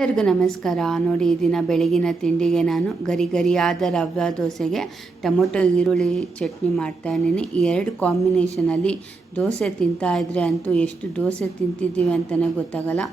ಎಲ್ಲರಿಗೂ ನಮಸ್ಕಾರ. ನೋಡಿ, ಈ ದಿನ ಬೆಳಗಿನ ತಿಂಡಿಗೆ ನಾನು ಗರಿ ಗರಿಯಾದ ರವೆ ದೋಸೆಗೆ ಟೊಮೊಟೊ, ಈರುಳ್ಳಿ ಚಟ್ನಿ ಮಾಡ್ತಾ ಇದ್ದೀನಿ. ಈ ಎರಡು ಕಾಂಬಿನೇಷನಲ್ಲಿ ದೋಸೆ ತಿಂತಾ ಇದ್ದರೆ ಅಂತೂ ಎಷ್ಟು ದೋಸೆ ತಿಂತಿದ್ದೀವಿ ಅಂತಲೇ ಗೊತ್ತಾಗಲ್ಲ.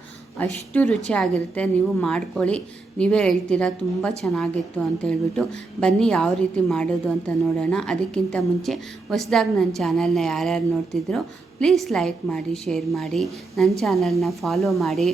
ಅಷ್ಟು ರುಚಿಯಾಗಿರುತ್ತೆ ನೀವು ಮಾಡ್ಕೊಳ್ಳಿ. ನೀವೇ ಹೇಳ್ತೀರಾ, ತುಂಬ ಚೆನ್ನಾಗಿತ್ತು ಅಂತ ಹೇಳ್ಬಿಟ್ಟು ಬನ್ನಿ ಯಾವ ರೀತಿ ಮಾಡೋದು ಅಂತ ನೋಡೋಣ. ಅದಕ್ಕಿಂತ ಮುಂಚೆ ಹೊಸ್ದಾಗಿ ನನ್ನ ಚಾನಲ್ನ ಯಾರ್ಯಾರು ನೋಡ್ತಿದ್ರು, ಪ್ಲೀಸ್ ಲೈಕ್ ಮಾಡಿ, ಶೇರ್ ಮಾಡಿ. ನನ್ನ ಚಾನಲ್ನ ಫಾಲೋ ಮಾಡಿ.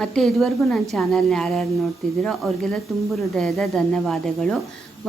ಮತ್ತು ಇದುವರೆಗೂ ನನ್ನ ಚಾನಲ್ನ ಯಾರ್ಯಾರು ನೋಡ್ತಿದ್ದೀರೋ ಅವ್ರಿಗೆಲ್ಲ ತುಂಬ ಹೃದಯದ ಧನ್ಯವಾದಗಳು.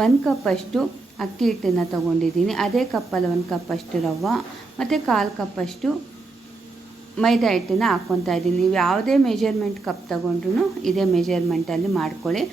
ಒಂದು ಕಪ್ಪಷ್ಟು ಅಕ್ಕಿ ಹಿಟ್ಟನ್ನು ತೊಗೊಂಡಿದ್ದೀನಿ. ಅದೇ ಕಪ್ಪಲ್ಲಿ ಒಂದು ಕಪ್ಪಷ್ಟು ರವೆ, ಮತ್ತು ಕಾಲು ಕಪ್ಪಷ್ಟು ಮೈದಾ ಹಿಟ್ಟನ್ನು ಹಾಕ್ಕೊತಾ ಇದ್ದೀನಿ. ನೀವು ಯಾವುದೇ ಮೆಜರ್ಮೆಂಟ್ ಕಪ್ ತೊಗೊಂಡ್ರು ಇದೇ ಮೆಜರ್ಮೆಂಟಲ್ಲಿ ಮಾಡ್ಕೊಳ್ಳಿ.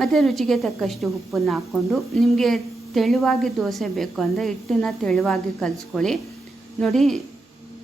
ಮತ್ತು ರುಚಿಗೆ ತಕ್ಕಷ್ಟು ಉಪ್ಪನ್ನು ಹಾಕ್ಕೊಂಡು ನಿಮಗೆ ತೆಳುವಾಗಿ ದೋಸೆ ಬೇಕು ಅಂದರೆ ಹಿಟ್ಟನ್ನು ತೆಳುವಾಗಿ ಕಲಿಸ್ಕೊಳ್ಳಿ. ನೋಡಿ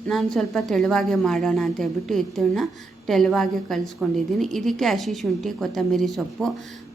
ನಾನು ಸ್ವಲ್ಪ ತೆಳುವಾಗೆ ಮಾಡೋಣ ಅಂತ ಹೇಳ್ಬಿಟ್ಟು ಹಿಟ್ಟನ್ನು ತೆಳುವಾಗೆ ಕಲಿಸ್ಕೊಂಡಿದ್ದೀನಿ. ಇದಕ್ಕೆ ಹಸಿ ಶುಂಠಿ, ಕೊತ್ತಂಬರಿ ಸೊಪ್ಪು,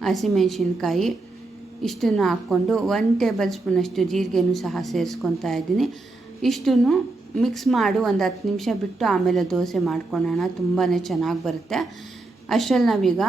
ಹಸಿಮೆಣಸಿನ್ಕಾಯಿ ಇಷ್ಟನ್ನು ಹಾಕ್ಕೊಂಡು ಒನ್ ಟೇಬಲ್ ಸ್ಪೂನಷ್ಟು ಜೀರಿಗೆನೂ ಸಹ ಸೇರಿಸ್ಕೊತಾ ಇದ್ದೀನಿ. ಇಷ್ಟನ್ನು ಮಿಕ್ಸ್ ಮಾಡು ಒಂದು ಹತ್ತು ನಿಮಿಷ ಬಿಟ್ಟು ಆಮೇಲೆ ದೋಸೆ ಮಾಡ್ಕೊಳ್ಳೋಣ ತುಂಬಾ ಚೆನ್ನಾಗಿ ಬರುತ್ತೆ. ಅಷ್ಟರಲ್ಲಿ ನಾವೀಗ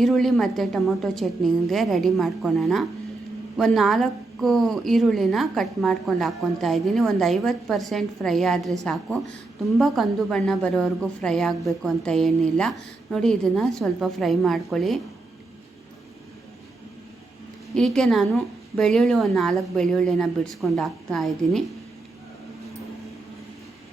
ಈರುಳ್ಳಿ ಮತ್ತು ಟೊಮೊಟೊ ಚಟ್ನಿಗೆ ರೆಡಿ ಮಾಡ್ಕೊಳ್ಳೋಣ ಒಂದು ನಾಲ್ಕು ಈರುಳ್ಳಿನ ಕಟ್ ಮಾಡ್ಕೊಂಡು ಹಾಕ್ಕೊತಾ ಇದ್ದೀನಿ. ಒಂದು ಐವತ್ತು ಪರ್ಸೆಂಟ್ ಫ್ರೈ ಆದರೆ ಸಾಕು. ತುಂಬ ಕಂದು ಬಣ್ಣ ಬರೋವರೆಗೂ ಫ್ರೈ ಆಗಬೇಕು ಅಂತ ಏನಿಲ್ಲ. ನೋಡಿ, ಇದನ್ನು ಸ್ವಲ್ಪ ಫ್ರೈ ಮಾಡ್ಕೊಳ್ಳಿ. ಇದಕ್ಕೆ ನಾನು ಬೆಳ್ಳುಳ್ಳಿ, ಒಂದು ನಾಲ್ಕು ಬೆಳ್ಳುಳ್ಳಿನ ಬಿಡಿಸ್ಕೊಂಡು ಹಾಕ್ತಾ ಇದ್ದೀನಿ.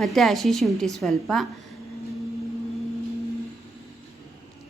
ಮತ್ತು ಹಸಿ ಶುಂಠಿ ಸ್ವಲ್ಪ.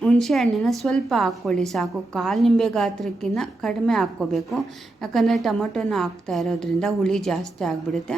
ಹುಣಸೆ ಹಣ್ಣಿನ ಸ್ವಲ್ಪ ಹಾಕ್ಕೊಳ್ಳಿ ಸಾಕು. ಕಾಲು ನಿಂಬೆ ಗಾತ್ರಕ್ಕಿಂತ ಕಡಿಮೆ ಹಾಕ್ಕೋಬೇಕು. ಯಾಕಂದರೆ ಟೊಮೊಟೊನ ಹಾಕ್ತಾ ಇರೋದ್ರಿಂದ ಹುಳಿ ಜಾಸ್ತಿ ಆಗಿಬಿಡುತ್ತೆ.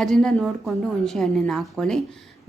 ಅದರಿಂದ ನೋಡಿಕೊಂಡು ಹುಣಸೆ ಹಣ್ಣಿನ ಹಾಕ್ಕೊಳ್ಳಿ.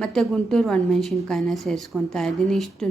ಮತ್ತು ಗುಂಟೂರು ಒಣಮೆಣ್ಸಿನ್ಕಾಯಿನ ಸೇರಿಸ್ಕೊತಾ ಇದ್ದೀನಿ. ಇಷ್ಟು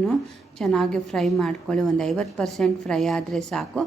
ಚೆನ್ನಾಗಿ ಫ್ರೈ ಮಾಡ್ಕೊಳ್ಳಿ. ಒಂದು ಐವತ್ತು ಪರ್ಸೆಂಟ್ ಫ್ರೈ ಆದರೆ ಸಾಕು.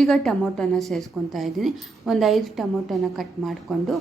ಈಗ ಟೊಮೊಟೊನ ಸೇರಿಸ್ಕೊತಾ ಇದ್ದೀನಿ. ಒಂದು ಐದು ಟೊಮೊಟೊನ ಕಟ್ ಮಾಡಿಕೊಂಡು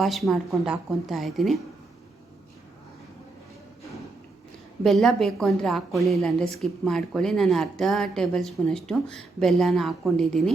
ವಾಶ್ ಮಾಡ್ಕೊಂಡು ಹಾಕ್ಕೊತಾ ಇದ್ದೀನಿ. ಬೆಲ್ಲ ಬೇಕು ಅಂದರೆ ಹಾಕ್ಕೊಳ್ಳಿ, ಇಲ್ಲಾಂದರೆ ಸ್ಕಿಪ್ ಮಾಡ್ಕೊಳ್ಳಿ. ನಾನು ಅರ್ಧ ಟೇಬಲ್ ಸ್ಪೂನಷ್ಟು ಬೆಲ್ಲನ ಹಾಕ್ಕೊಂಡಿದ್ದೀನಿ.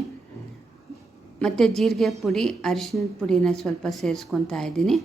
ಮತ್ತು ಜೀರಿಗೆ ಪುಡಿ ಅರಿಶಿನದ ಪುಡಿನ ಸ್ವಲ್ಪ ಸೇರಿಸ್ಕೊತಾ ಇದ್ದೀನಿ.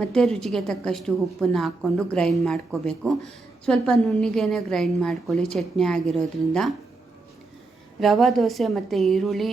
ಮತ್ತು ರುಚಿಗೆ ತಕ್ಕಷ್ಟು ಉಪ್ಪನ್ನು ಹಾಕ್ಕೊಂಡು ಗ್ರೈಂಡ್ ಮಾಡ್ಕೋಬೇಕು. ಸ್ವಲ್ಪ ನುಣ್ಣಿಗೆನೆ ಗ್ರೈಂಡ್ ಮಾಡ್ಕೊಳ್ಳಿ, ಚಟ್ನಿ ಆಗಿರೋದ್ರಿಂದ. ರವಾ, ದೋಸೆ ಮತ್ತು ಈರುಳ್ಳಿ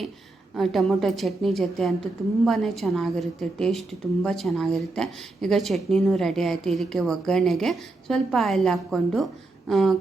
ಟೊಮೊಟೊ ಚಟ್ನಿ ಜೊತೆ ಅಂತೂ ತುಂಬಾ ಚೆನ್ನಾಗಿರುತ್ತೆ, ಟೇಸ್ಟ್ ತುಂಬ ಚೆನ್ನಾಗಿರುತ್ತೆ. ಈಗ ಚಟ್ನಿನೂ ರೆಡಿ ಆಯಿತು, ಇದಕ್ಕೆ ಒಗ್ಗರಣೆಗೆ ಸ್ವಲ್ಪ ಆಯಿಲ್ ಹಾಕ್ಕೊಂಡು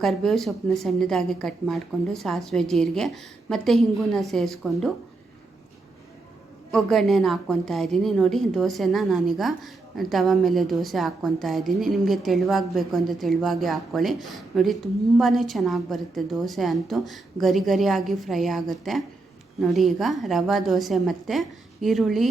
ಕರಿಬೇವು ಸೊಪ್ಪನ್ನ ಸಣ್ಣದಾಗಿ ಕಟ್ ಮಾಡಿಕೊಂಡು, ಸಾಸಿವೆ ಜೀರಿಗೆ ಮತ್ತು ಹಿಂಗೂನ ಸೇರಿಸ್ಕೊಂಡು ಒಗ್ಗರಣೆನ ಹಾಕ್ಕೊತಾ ಇದ್ದೀನಿ. ನೋಡಿ, ದೋಸೆನ ನಾನೀಗ ತವ ಮೇಲೆ ದೋಸೆ ಹಾಕ್ಕೊತಾ ಇದ್ದೀನಿ. ನಿಮಗೆ ತೆಳುವಾಗಬೇಕು ಅಂತ ತೆಳುವಾಗಿ ಹಾಕ್ಕೊಳ್ಳಿ. ನೋಡಿ ತುಂಬಾ ಚೆನ್ನಾಗಿ ಬರುತ್ತೆ ದೋಸೆ ಅಂತೂ. ಗರಿ ಗರಿಯಾಗಿ ಫ್ರೈ ಆಗುತ್ತೆ. ನೋಡಿ ಈಗ ರವೆ ದೋಸೆ ಮತ್ತು ಈರುಳ್ಳಿ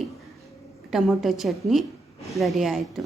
ಟೊಮೊಟೊ ಚಟ್ನಿ ರೆಡಿ ಆಯಿತು.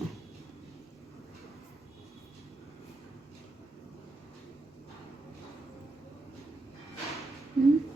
ಹ್ಞೂ